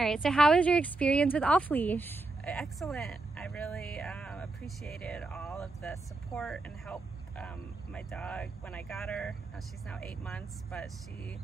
All right, so how was your experience with Off Leash? Excellent. I really um, appreciated all of the support and help um, my dog when I got her. Uh, she's now eight months, but she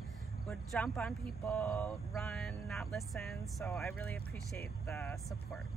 would jump on people, run, not listen. So I really appreciate the support.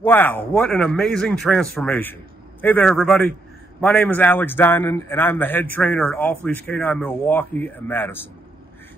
Wow, what an amazing transformation. Hey there, everybody. My name is Alex Dinan, and I'm the head trainer at Off Leash Canine Milwaukee and Madison.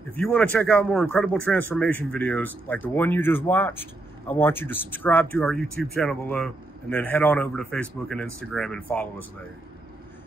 If you want to check out more incredible transformation videos like the one you just watched, I want you to subscribe to our YouTube channel below and then head on over to Facebook and Instagram and follow us there.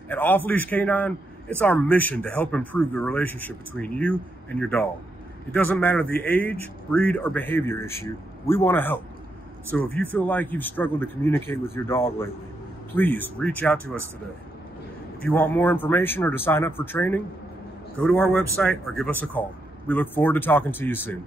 At Off Leash Canine, it's our mission to help improve the relationship between you and your dog. It doesn't matter the age, breed, or behavior issue, we want to help. So if you feel like you've struggled to communicate with your dog lately, please reach out to us today. If you want more information or to sign up for training, go to our website or give us a call. We look forward to talking to you soon.